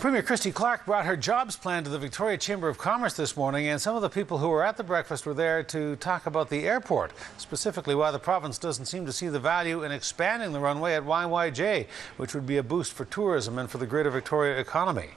Premier Christy Clark brought her jobs plan to the Victoria Chamber of Commerce this morning, and some of the people who were at the breakfast were there to talk about the airport, specifically why the province doesn't seem to see the value in expanding the runway at YYJ, which would be a boost for tourism and for the Greater Victoria economy.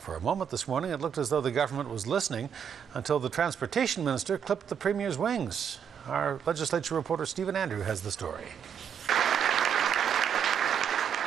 For a moment this morning, it looked as though the government was listening until the Transportation Minister clipped the Premier's wings. Our legislature reporter Stephen Andrew has the story.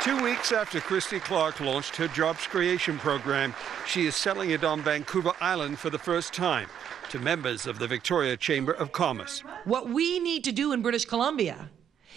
Two weeks after Christy Clark launched her jobs creation program, she is selling it on Vancouver Island for the first time to members of the Victoria Chamber of Commerce. What we need to do in British Columbia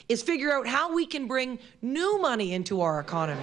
is figure out how we can bring new money into our economy.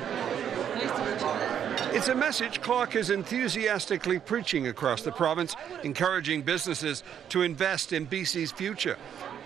It's a message Clark is enthusiastically preaching across the province, encouraging businesses to invest in BC's future.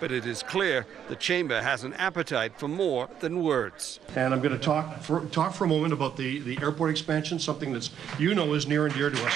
But it is clear the Chamber has an appetite for more than words. And I'm going to talk for, talk for a moment about the, the airport expansion, something that's you know is near and dear to us.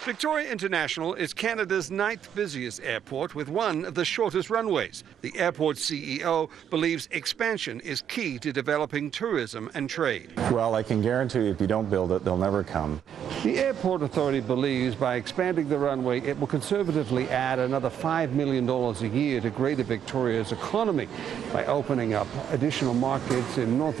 Victoria International is Canada's ninth busiest airport with one of the shortest runways. The airport's CEO believes expansion is key to developing tourism and trade. Well, I can guarantee you if you don't build it, they'll never come. The Airport Authority believes by expanding the runway, it will conservatively add another $5 million a year to Greater Victoria's economy by opening up additional markets in North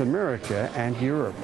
America and Europe.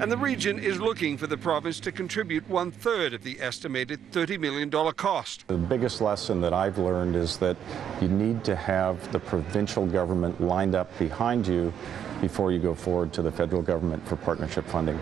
And the region is looking for the province to contribute one third of the estimated $30 million cost. The biggest lesson that I've learned is that you need to have the provincial government lined up behind you before you go forward to the federal government for partnership funding.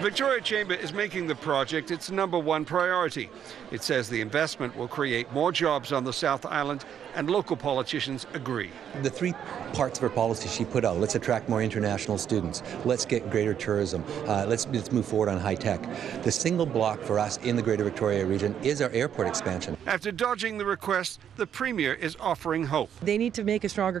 The Victoria Chamber is making the project its number one priority. It says the investment will create more jobs on the South Island, and local politicians agree. The three parts of her policy she put out let's attract more international students, let's get greater tourism, uh, let's, let's move forward on high tech. The single block for us in the Greater Victoria region is our airport expansion. After dodging the request, the Premier is offering hope. They need to make a stronger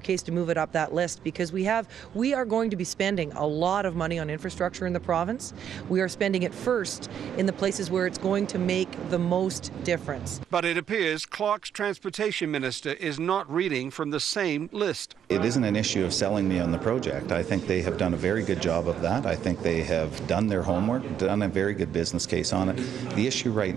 case to move it up that list because we have we are going to be spending a lot of money on infrastructure in the province. We are spending it first in the places where it's going to make the most difference. But it appears Clark's transportation minister is not reading from the same list. It isn't an issue of selling me on the project. I think they have done a very good job of that. I think they have done their homework, done a very good business case on it. The issue right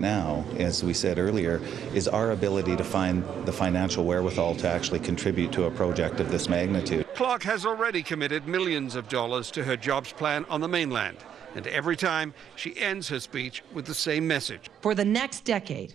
now, as we said earlier, is our ability to find the financial wherewithal to actually contribute to a project of this magnitude. Clark has already committed millions of dollars to her jobs plan on the mainland. And every time she ends her speech with the same message. For the next decade,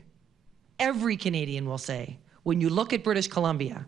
every Canadian will say, when you look at British Columbia,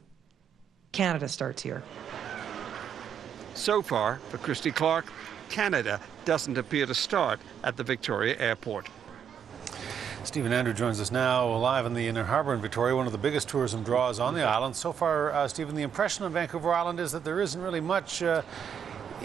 Canada starts here. So far, for Christy Clark, Canada doesn't appear to start at the Victoria Airport. Stephen Andrew joins us now live in the Inner Harbour in Victoria, one of the biggest tourism draws on the island. So far, uh, Stephen, the impression on Vancouver Island is that there isn't really much uh,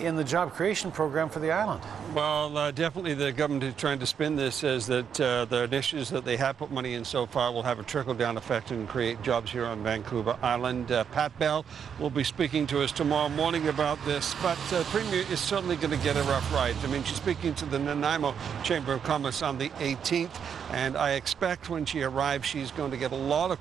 in the job creation program for the island. Well, uh, definitely the government is trying to spin this as that uh, the initiatives that they have put money in so far will have a trickle-down effect and create jobs here on Vancouver Island. Uh, Pat Bell will be speaking to us tomorrow morning about this, but uh, Premier is certainly going to get a rough ride. I mean, she's speaking to the Nanaimo Chamber of Commerce on the 18th, and I expect when she arrives, she's going to get a lot of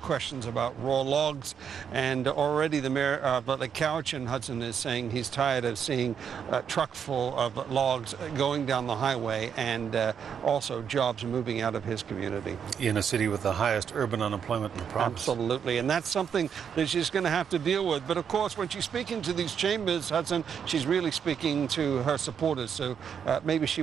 questions about raw logs, and already the mayor, uh, but like Cowichan Hudson is saying he's tired of seeing a truck full of logs going down the highway and uh, also jobs moving out of his community. In a city with the highest urban unemployment in the province. Absolutely, and that's something that she's going to have to deal with. But of course, when she's speaking to these chambers, Hudson, she's really speaking to her supporters. So uh, maybe she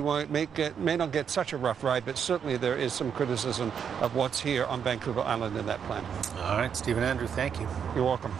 won't make it, may not get such a rough ride, but certainly there is some criticism of what's here on Vancouver Island in that plan. All right, Stephen Andrew, thank you. You're welcome.